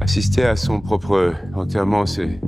Assister à son propre enterrement, c'est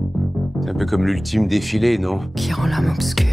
un peu comme l'ultime défilé, non? Qui rend l'âme obscure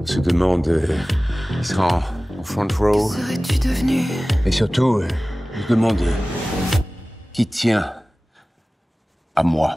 On se demande euh, qui sera en, en front row. Serais-tu devenu? Et surtout, euh, on se demande euh, qui tient à moi?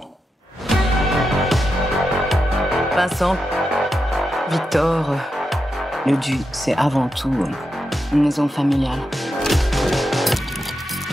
Vincent, Victor, euh, le Duc, c'est avant tout euh, une maison familiale.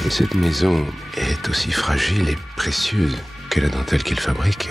Et cette maison est aussi fragile et précieuse que la dentelle qu'elle fabrique.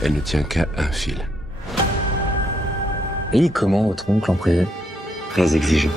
Elle ne tient qu'à un fil. Et comment votre oncle en privé Très exigeant.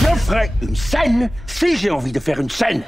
Je ferai une scène si j'ai envie de faire une scène.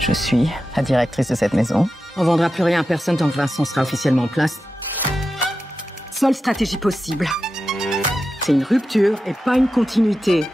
Je suis la directrice de cette maison. On vendra plus rien à personne tant que Vincent sera officiellement en place. Seule stratégie possible. C'est une rupture et pas une continuité.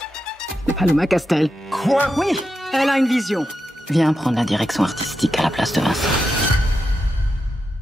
Paloma Castel. Quoi? Oui, elle a une vision. Viens prendre la direction artistique à la place de Vincent.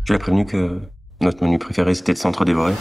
Tu l'as prévenu que notre menu préféré c'était de s'entre-dévorer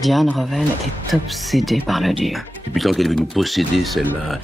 Diane Revel est obsédée par le Dieu. Et puis tant qu'elle veut nous posséder, celle-là,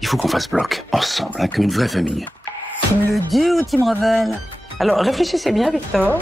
il faut qu'on fasse bloc, ensemble, hein, comme une vraie famille. Team le Dieu ou Team Revel Alors réfléchissez bien, Victor.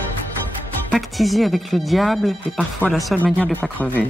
Pactiser avec le diable est parfois la seule manière de pas crever.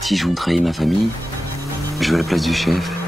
Si je veux trahir ma famille, je veux la place du chef.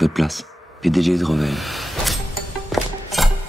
Votre place, PDG de Revel.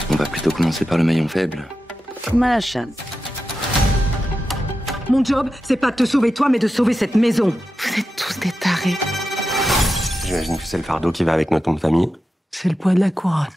On va plutôt commencer par le maillon faible. Fous-moi la chaîne. Mon job, c'est pas de te sauver toi, mais de sauver cette maison. Vous êtes tous des tarés. J'imagine que c'est le fardeau qui va avec notre nom de famille. C'est le poids de la couronne.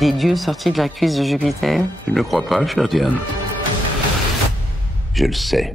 Des dieux sortis de la cuisse de Jupiter. Tu ne le crois pas, chère Diane? Je le sais.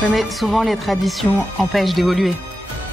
Mais souvent les traditions empêchent d'évoluer.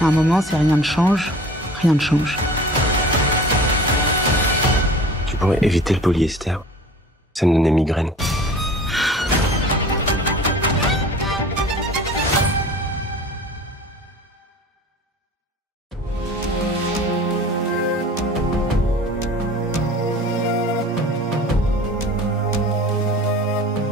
À un moment, si rien ne change, rien ne change. Tu pourrais éviter le polyester. Ça me donnait migraine.